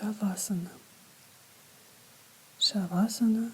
Шавасана. Шавасана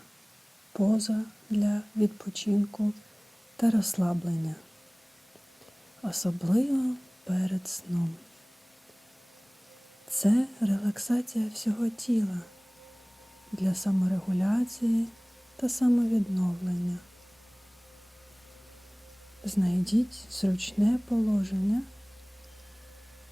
поза для відпочинку та розслаблення, особливо перед сном. Це релаксація всього тіла для саморегуляції та самовідновлення. Знайдіть зручне положення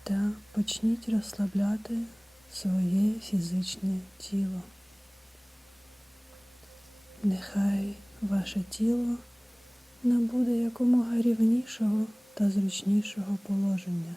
та почніть розслабляти своє фізичне тіло. Нехай ваше тіло набуде якомога рівнішого та зручнішого положення.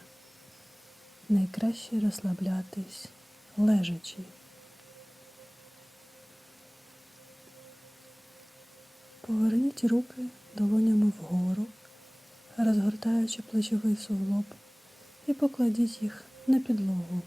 Найкраще розслаблятись лежачи. Поверніть руки долонями вгору, розгортаючи плечовий суглоб, і покладіть їх на підлогу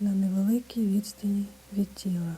на невеликій відстані від тіла.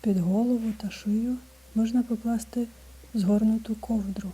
Під голову та шию можна покласти згорнуту ковдру,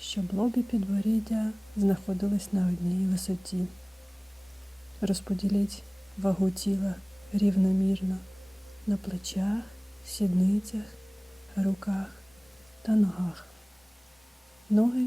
щоб лоб і підборіддя знаходились на одній висоті. Розподіліть вагу тіла рівномірно на плечах, сідницях, руках та ногах. Ноги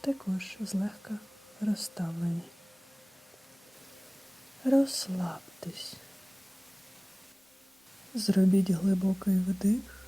також злегка розставлені. Розслабтесь. Зробіть глибокий вдих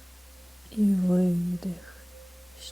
і видих,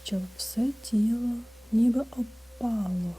щоб все тіло ніби опало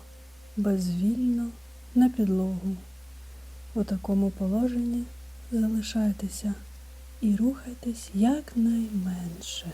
безвільно на підлогу. У такому положенні залишайтеся і рухайтесь якнайменше.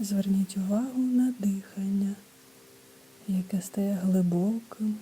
Зверніть увагу на дихання, яке стає глибоким,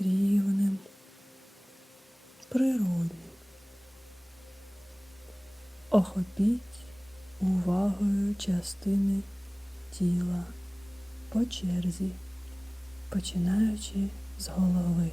рівним, природним. Охопіть увагою частини тіла по черзі, починаючи з голови.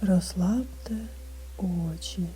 Розслабте очі.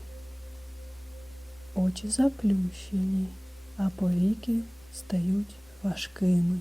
Очі заплющені, а повіки стають важкими.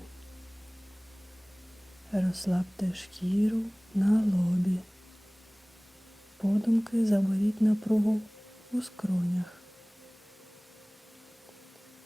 Розслабте шкіру на лобі. Подумки заберіть напругу у скронях.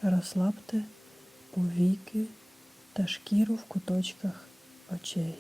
Розслабте повіки та шкіру в куточках очей.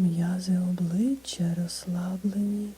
М'язи обличчя розслаблені,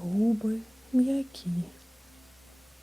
губи м'які,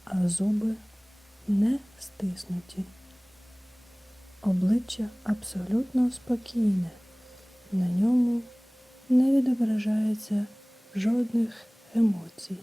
а зуби не стиснуті. Обличчя абсолютно спокійне, на ньому не відображається жодних емоцій.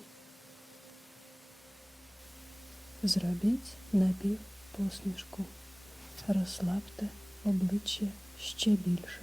Зробіть напівпосмішку. Розслабте обличчя ще більше.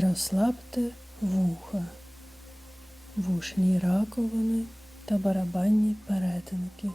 Розслабте вуха, вушні раковини та барабанні перетинки.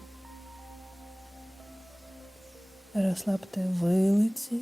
Розслабте вилиці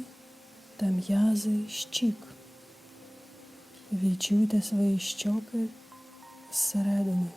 та м'язи щік. Відчуйте свої щоки зсередини.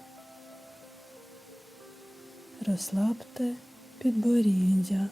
Розслабте підборіддя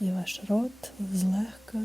і ваш рот злегка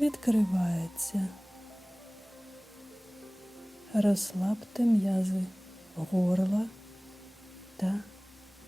відкривається. Розслабте м'язи горла та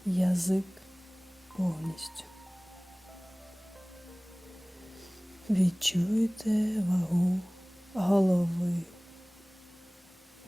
язик повністю. Відчуйте вагу голови.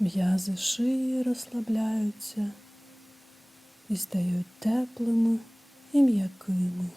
М'язи шиї розслабляються і стають теплими і м'якими.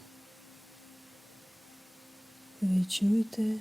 Відчуйте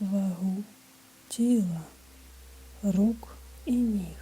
вагу тіла, рук і ніг.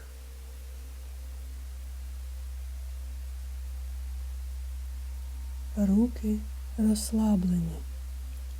Руки розслаблені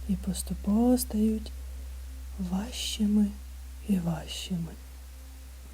і поступово стають важчими і важчими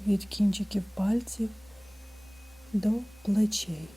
від кінчиків пальців до плечей.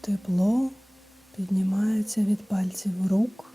Тепло піднімається від пальців рук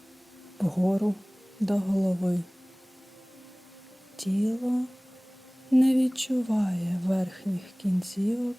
вгору до голови. Тіло не відчуває верхніх кінцівок,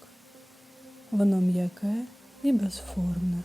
воно м'яке і безформне.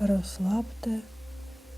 Розслабте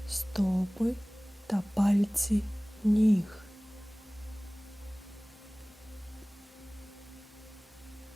стопи та пальці ніг.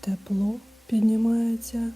Тепло піднімається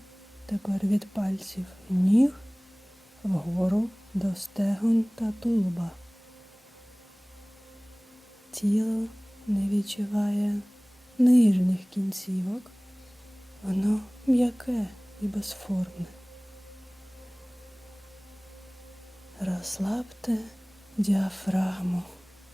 тепер від пальців ніг вгору до стегон та тулуба. Тіло не відчуває нижніх кінцівок, воно м'яке і безформне. Розслабте діафрагму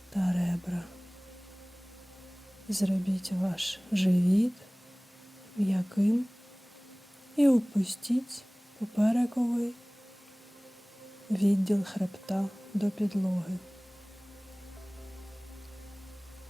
та ребра. Зробіть ваш живіт м'яким і опустіть поперековий відділ хребта до підлоги.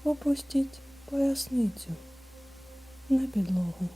Опустіть поясницю на підлогу.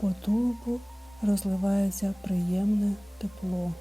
По тулубу розливається приємне тепло,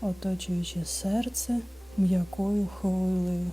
оточуючи серце м'якою хвилею.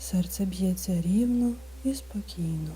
Серце б'ється рівно і спокійно.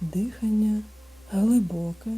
Дихання глибоке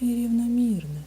і рівномірне.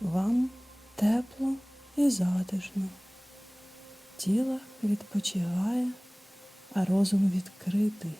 Вам тепло і затишно. Тіло відпочиває, а розум відкритий.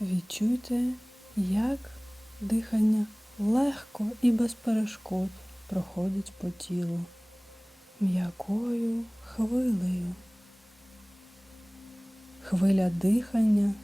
Відчуйте, як дихання легко і без перешкод проходить по тілу м'якою хвилею. Хвиля дихання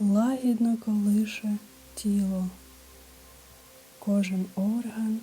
лагідно колише тіло, кожен орган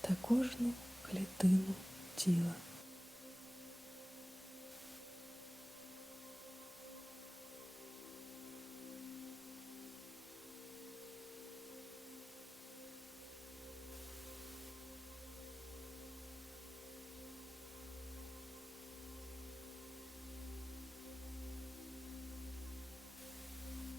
та кожну клітину тіла.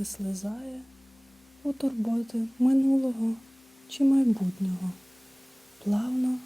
Вислизає у турботи минулого чи майбутнього. Плавно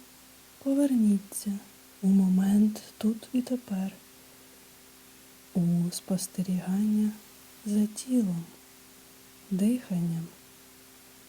поверніться у момент тут і тепер, у спостерігання за тілом, диханням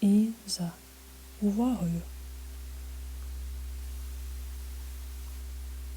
і за увагою.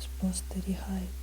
Спостерігайте.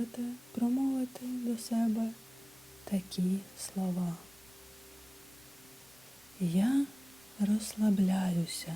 Можете промовити до себе такі слова. Я розслабляюся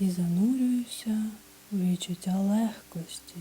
і занурююся в відчуття легкості.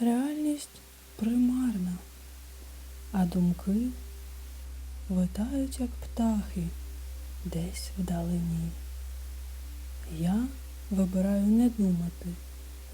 Реальність примарна, а думки летають, як птахи, десь вдалині. Я вибираю не думати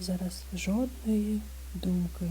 зараз жодної думки.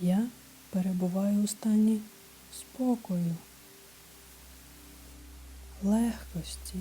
Я перебуваю у стані спокою, легкості,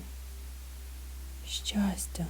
щастя.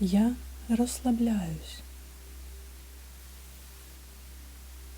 Я розслабляюсь.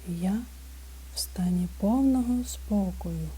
Я в стані повного спокою.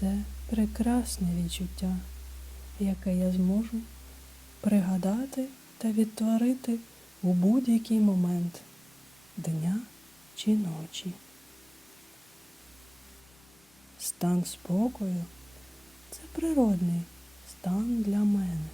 Це прекрасне відчуття, яке я зможу пригадати та відтворити у будь-який момент дня чи ночі. Стан спокою це природний стан для мене.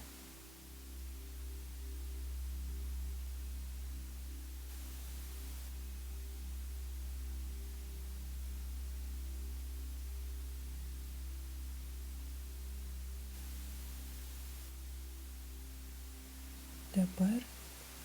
Тепер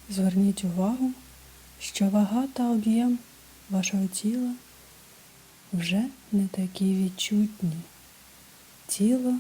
зверніть увагу, що вага та об'єм вашого тіла вже не такі відчутні. Тіло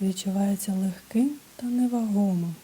відчувається легким та невагомим,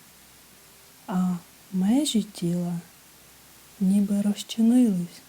а межі тіла ніби розчинились.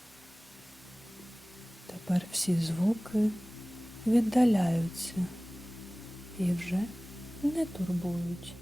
Тепер всі звуки віддаляються і вже не турбують.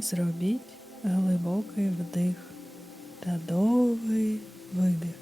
Зробіть глибокий вдих та довгий видих.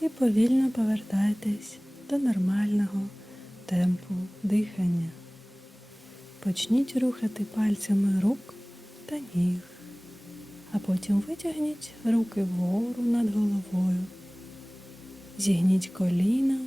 І повільно повертайтесь до нормального темпу дихання. Почніть рухати пальцями рук та ніг, а потім витягніть руки вгору над головою. Зігніть коліна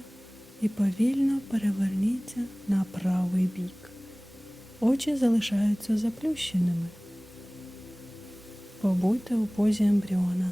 і повільно переверніться на правий бік. Очі залишаються заплющеними. Побудьте у позі ембріона.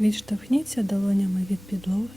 Відштовхніться долонями від підлоги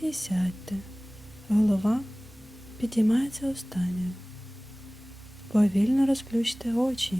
і сядьте. Голова підіймається останньою. Повільно розплющте очі,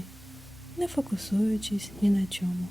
не фокусуючись ні на чому.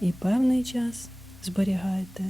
І певний час зберігайте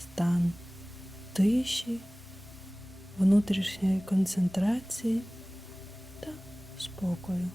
стан тиші, внутрішньої концентрації та спокою.